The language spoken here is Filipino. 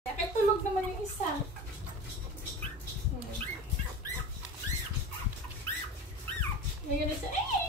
Bakit tulog naman yung isa? Hmm. Ngayon isa, eh!